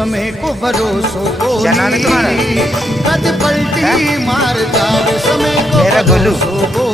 समय को भरोसो को? कद पलटी मार जाओ समय को भरोसो को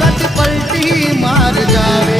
कद पलटी मार जावे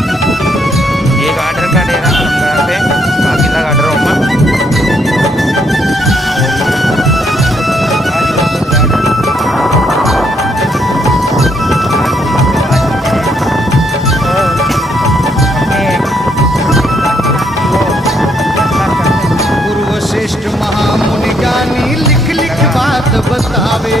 महामुनि ज्ञानी लिख लिख बात बतावे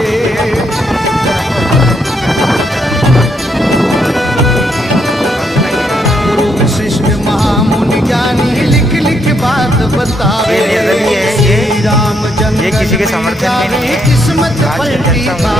गुरु वशिष्ठ महामुनि ज्ञानी लिख लिख बात बतावे है, श्री राम जंगल किसी के समर्थन में नहीं जावे, है। किस्मत पलटी जनता